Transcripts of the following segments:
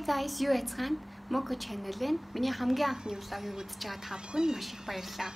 guys, юу яцхан Moco channel-ийн миний хамгийн анхны влогийг үзэж байгаа та бүхэнд маш их баярлалаа.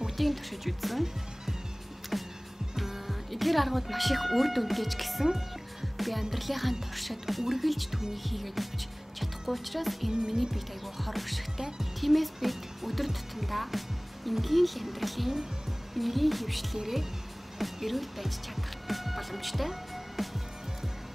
Бүгдийг туршиж үзсэн. Аа, эдгээр аргууд маш их үр дүнтэй ч гэсэн би амьдралынхаа туршид үргэлж түүнийг хийгээд явж чадахгүй учраас энэ миний бид айгүй хор уршигтай. Тиймээс бид өдөр тутамдаа энгийн л амьдралын энгийн хөвшлээрээ эрүүл байж чадах боломжтой.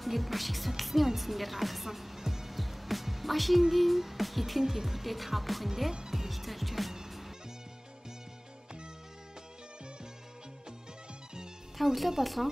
Ингээд маш их судалсны үндсээр гаргасан. Маш энгийн хитгэн темпүүтэй та бүхэндээ танилцуулж байна. Та өглөө болгон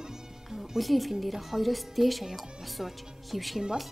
үлийн илгэн дээр 2-оос дээш аяг ус ууж хөвших юм бол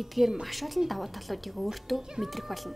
эдгээр маш олон давуу талуудыг өөртөө мэдрэх болно.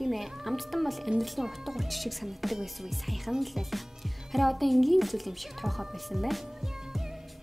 Тийм ээ, амттан бол амьдралын утга учир шиг санагддаг байсан үе саяхан л байл. Харин одоо энгийн зүйл юм шиг тоохоо байсан байна.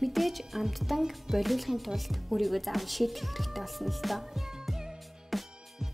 Мэдээж амттанг болиулахын тулд өөрийгөө заавал шийдэх хэрэгтэй болсон л доо.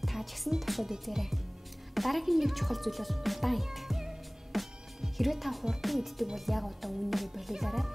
Та ч гэсэн тусаад үзээрэй. Дараагийн нэг чухал зүйл бол удаан идэх. Хэрвээ та хурдан иддэг бол яг одоо үнээрээ болиулаарай.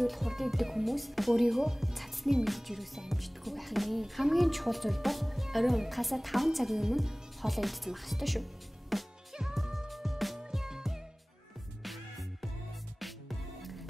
Яг гэвэл хурдан иддэг хүмүүс өөрийгөө цацны мэдж юусэн амжтдаггүй байх нэ. Хамгийн чухал зүйл бол орой унтахаасаа 5 цагийн өмнө хоолоо идсэн байх ёстой шүү.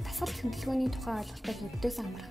Дасгал хөдөлгөөний тухай ойлголтыг өвдөөс амарх.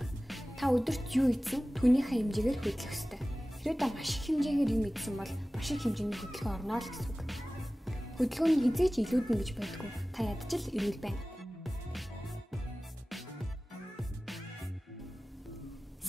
Та өдөрт юу идсэн түүнийхээ хэмжээгээр хөдлөх ёстой. Хэрвээ та маш их хэмжээгээр юм идсэн бол маш их хэмжээний хөдөлгөөн орно л гэсэн үг. Хөдөлгөөний хизээч илүүднэ гэж байдгүй. Та ядчил эрүүл байна.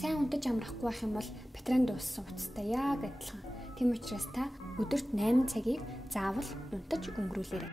Сайн унтаж амрахгүй байх юм бол батарейн дууссан утастай яг адилхан. Тийм учраас та өдөрт 8 цагийг заавал унтаж өнгөрүүлээрэй.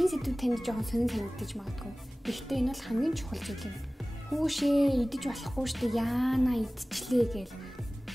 Энэ сэдв танд жоохон сонир санагдаж магадгүй. Гэхдээ энэ бол хамгийн чухал зүйл юм. Хүүшээ идэж болохгүй штэ яана идчихлээ гээл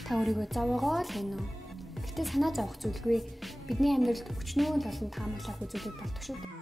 та өөрийгөө зовоогоо л хийнэ. Гэтэ санаа зовох зүйлгүй. Бидний амьдралд өчнөө л олон таамаглах үзүүлэлт болдог шүү дээ.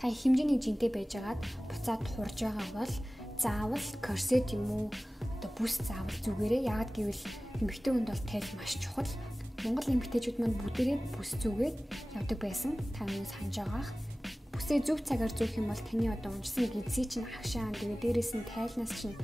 Та их хэмжээний жинтэй байжгаад буцаад хурж байгаа бол заавал корсет юм уу одоо бүс заавал зүгээрээ яагаад гэвэл эмэгтэй хүнд бол тайл маш чухал. Монгол эмэгтэйчүүд маань бүгдээрээ бүс зүгээд явдаг байсан. Та юу санаж байгаах. Бүсээ зөв цагаар зүүх юм бол таны одоо унжсан гидсий чинь хагшаан тэгээ дээрэс нь тайлнаас чинь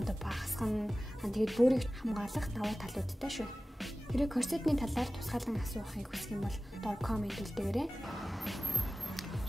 одоо багасгана. Тэгээд бүрийг хамгаалах давуу талуудтай шүү. Хэрэг корсетний талаар тусгаалan асуухыг хүсэх юм бол доор комент үлдээгээрэй.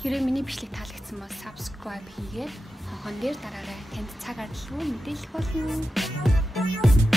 Хэрвээ миний бичлэг таалагдсан бол subscribe хийгээд хонхон дээр дараарай. Танд цаг ардлгүй мэдээлэл болно.